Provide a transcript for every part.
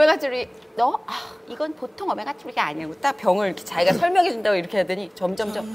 오메가3 너 아, 이건 보통 오메가3가 아니고 딱 병을 이렇게 자기가 설명해 준다고 이렇게 하더니 점점점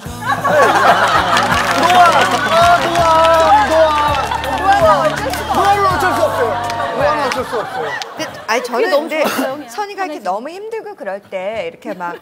노아는 어쩔 수 없어요. 노아는 어쩔 수 없어요. 근데 아니 저는 너무 근데 좋았어요. 선이가 이렇게. 너무 힘들고 그럴 때 이렇게 막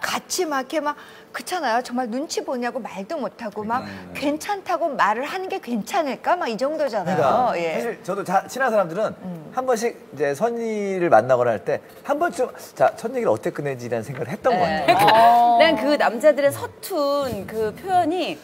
같이 막 이렇게 막 그렇잖아요. 정말 눈치 보냐고 말도 못하고 막 괜찮다고 말을 하는 게 괜찮을까 막 이 정도잖아요. 그러니까 예. 사실 저도 자, 친한 사람들은 한 번씩 이제 선이를 만나거나 할 때 한 번쯤 자첫 얘기를 어떻게 끝내지라는 생각을 했던 것 같아요. 난 그 남자들의 서툰 그 표현이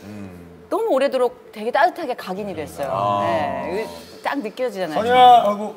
너무 오래도록 되게 따뜻하게 각인이 됐어요. 네, 이게 딱 느껴지잖아요. 선이야 하고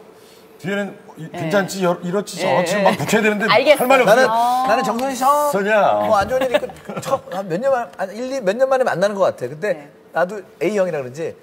뒤에는 이- 괜찮지 여- 이렇지 저렇지 예, 막 예. 붙여야 되는데 알겠어. 할 말이 나는 없어. 나는 정선이 형 선이야. 뭐안 좋은 일이 한몇년 만, 한 1, 2, 몇년 만에 만나는 것 같아. 근데 네. 나도 A 형이라 그런지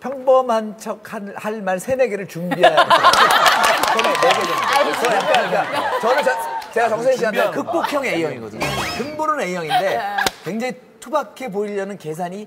평범한 척할말 세네 개를 준비해야 돼. 세네 네개 정도. 그거 약간 그러니까 저는 저, 제가 정선이 씨한테 준비하는 거. 극복형 A 형이거든요. 근본은 A 형인데 굉장히 투박해 보이려는 계산이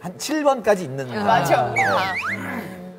한 7번까지 있는 거야. 맞아.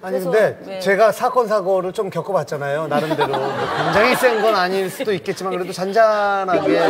아니 그래서, 근데 네. 제가 사건 사고를 좀 겪어봤잖아요 나름대로 뭐 굉장히 센 건 아닐 수도 있겠지만 그래도 잔잔하게 이제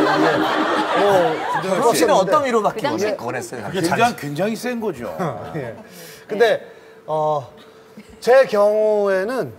뭐형 씨는 어떤 위로 그 받기 당시에 원했어요? 굉장히 굉장히 센 거죠. 예. 근데 어, 제 경우에는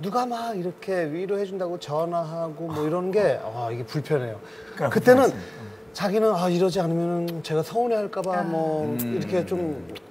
누가 막 이렇게 위로해준다고 전화하고 뭐 이런 게 아, 이게 불편해요. 그때는 자기는 아, 이러지 않으면 제가 서운해할까봐 뭐 이렇게 좀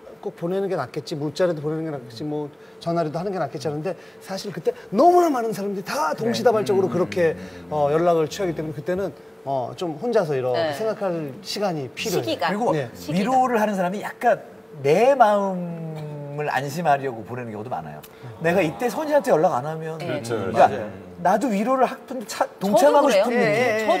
꼭 보내는 게 낫겠지 물자라도 보내는 게 낫겠지 뭐 전화라도 하는 게 낫겠지 하는데 사실 그때 너무나 많은 사람들이 다 동시다발적으로 그렇게 어, 연락을 취하기 때문에 그때는 어, 좀 혼자서 이렇게 네. 생각할 시간이 필요해요. 시기가. 그리고 네. 위로를 하는 사람이 약간 내 마음을 안심하려고 보내는 경우도 많아요. 내가 이때 선이한테 연락 안 하면 그렇죠, 그렇죠. 그러니까 나도 위로를 차- 동참하고 저도 싶은 그래요. 느낌.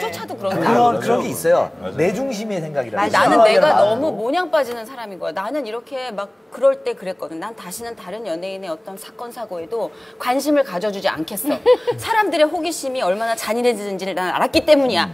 저조차도 그런 거 그런 그런 게 있어요. 내 중심의 생각이라. 아니, 나는 내가 너무 모냥 빠지는 사람인 거야. 나는 이렇게 막 그럴 때 그랬거든. 난 다시는 다른 연예인의 어떤 사건 사고에도 관심을 가져주지 않겠어. 사람들의 호기심이 얼마나 잔인해지는지를 난 알았기 때문이야.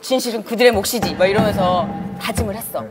진실은 그들의 몫이지. 막 이러면서 다짐을 했어.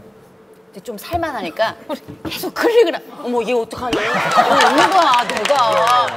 근데 좀 살만하니까 계속 클릭을 하- 어머 얘 어떡하니? 어, 오빠 내가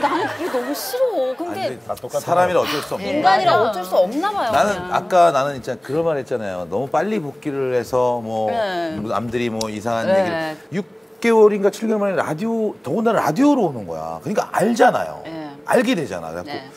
나는 그게 너무 싫어. 근데 사람이라 어쩔 수 없는 인간이라 어쩔 수 없나 봐요. 나는 그냥. 아까 나는 진짜 그런 말 했잖아요. 너무 빨리 복귀를 해서 뭐 네. 남들이 뭐 이상한 네. 얘기를 6개월인가 7개월 만에 라디오 더군다나 라디오로 오는 거야. 그러니까 알잖아요. 네. 알게 되잖아. 그래갖고 네.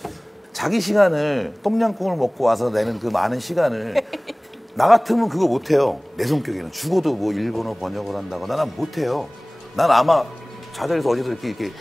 자기 시간을 ต้m양꿍을 먹고 와서 내는 그 많은 시간을 나 같으면 그거 못해요. 내 성격에는 죽어도 뭐 일본어 번역을 한다거나 난 못해요. 난 아마 좌절해서 어디서 이렇게 이렇게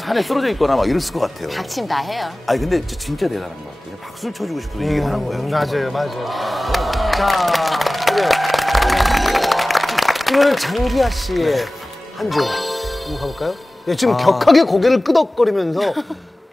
산에 쓰러져 있거나 막 이랬을 것 같아요. 닥침 다 해요. 아니 근데 저 진짜 대단한 것 같아요. 박수를 쳐주고 싶어서 얘기를 하는 거예요. 음, 맞아요, 맞아요. 자, 이제 이번엔 장기하 씨의 한줄 한번 가볼까요? 예, 지금 격하게 고개를 끄덕거리면서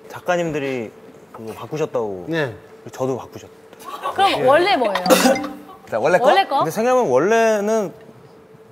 작가님들이 그거 바꾸셨다고. 네. 저도 바꾸셨다. 그럼 원래 뭐예요? 자, 원래 거? 원래 거? 근데 생각해보면 원래는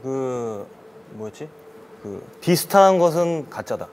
그 뭐였지? 그 비슷한 것은 가짜다.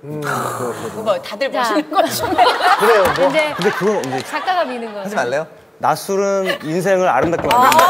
그거 다들 자. 보시는 거 중에 그래요. 뭐 이제 근데 그건 이제 작가가 미는 거. 하지 말래요? 낮술은 인생을 아름답게 만든다.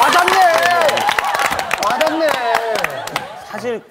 와닿네. 와닿네. 사실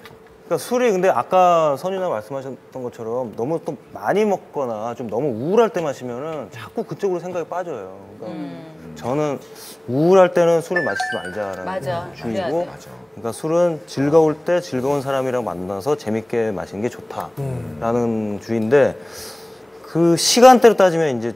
그러니까 술이 근데 아까 선윤아 말씀하셨던 것처럼 너무 또 많이 먹거나 좀 너무 우울할 때 마시면은 자꾸 그쪽으로 생각이 빠져요. 그러니까 저는 우울할 때는 술을 마시지 말자라는 맞아. 주의고. 그러니까 술은 즐거울 때 즐거운 사람이랑 만나서 재밌게 마시는 게 좋다라는 주의인데 그 시간대로 따지면 이제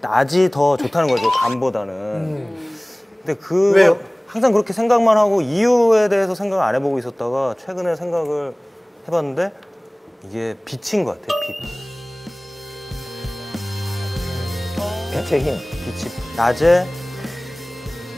낮이 더 좋다는 거죠 밤보다는. 근데 그 왜요? 항상 그렇게 생각만 하고 이유에 대해서 생각을 안 해보고 있었다가 최근에 생각을 해봤는데 이게 빛인 것 같아요. 빛. 빛의 힘. 빛이 낮에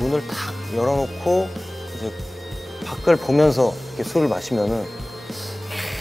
문을 탁 열어놓고 이제 밖을 보면서 이렇게 술을 마시면은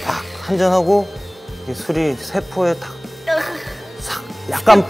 딱 한잔하고 이 술이 세포에 탁, 싹 약간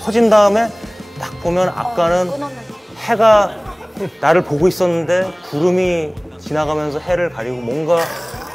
퍼진 다음에 딱 보면 아까는 해가 나를 보고 있었는데 구름이 지나가면서 해를 가리고 뭔가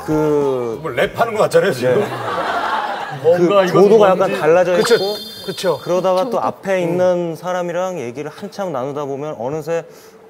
그, 뭐 랩하는 것 같잖아요 지금. 그 뭔가 이건 조도가 약간. 달라져 그쵸. 있고 그렇죠. 그러다가 또 앞에 있는 사람이랑 얘기를 한참 나누다 보면 어느새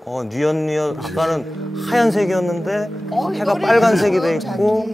어, 뉘엿뉘엿 아까는 하얀색이었는데 해가 빨간색이 돼 있고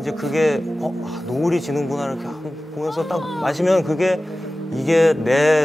이제 그게 어, 아, 노을이 지는구나 이렇게 보면서 딱 마시면 그게 이게 내